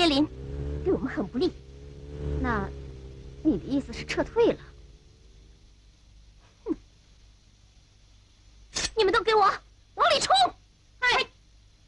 叶林，对我们很不利。那，你的意思是撤退了？哼！你们都给我往里冲！还，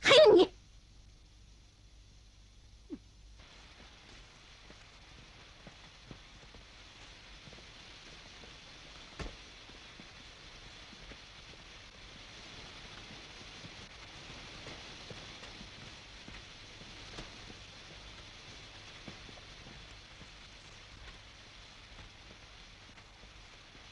还有你！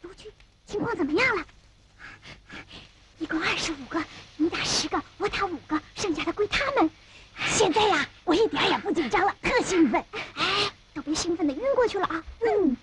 卢局，情况怎么样了？一共二十五个，你打十个，我打五个，剩下的归他们。现在呀，我一点也不紧张了，特兴奋。哎，都别兴奋的晕过去了啊！嗯，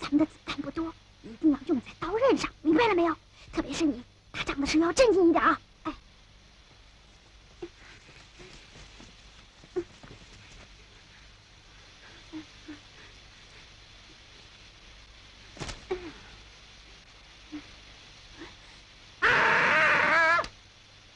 咱们的子弹不多，一定要用在刀刃上，明白了没有？特别是你打仗的时候要镇静一点啊！哎，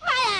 妈呀！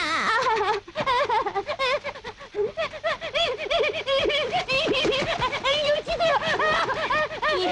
游击队！你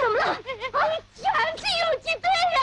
怎么了？全是游击队呀！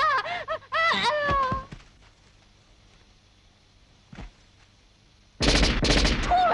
出来！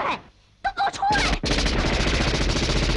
都给我出来！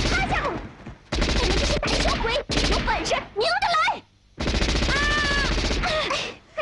趴下！你们这些胆小鬼，有本事明着来！啊！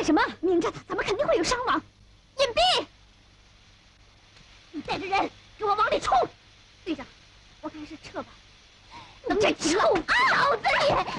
干咱们肯定会有伤亡。隐蔽！你带着人给我往里冲！队长，我看还是撤吧。能这臭小子你！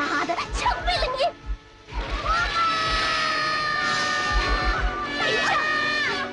妈的枪毙了你！等一下，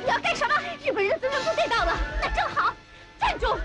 你要干什么？日本人增援部队到了，那正好，站住！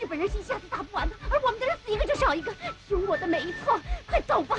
日本人是一下子打不完的，而我们的人死一个就少一个，听我的没错。快走吧，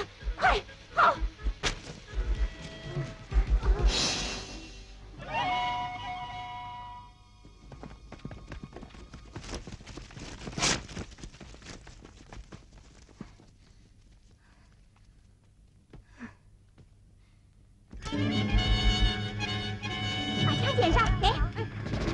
点上，给，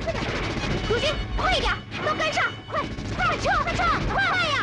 快点，陆军，快一点，都跟上，快，快撤，快撤，快呀！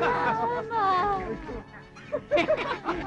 Mama!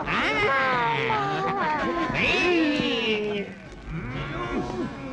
ah! Mama! Hey! Mm.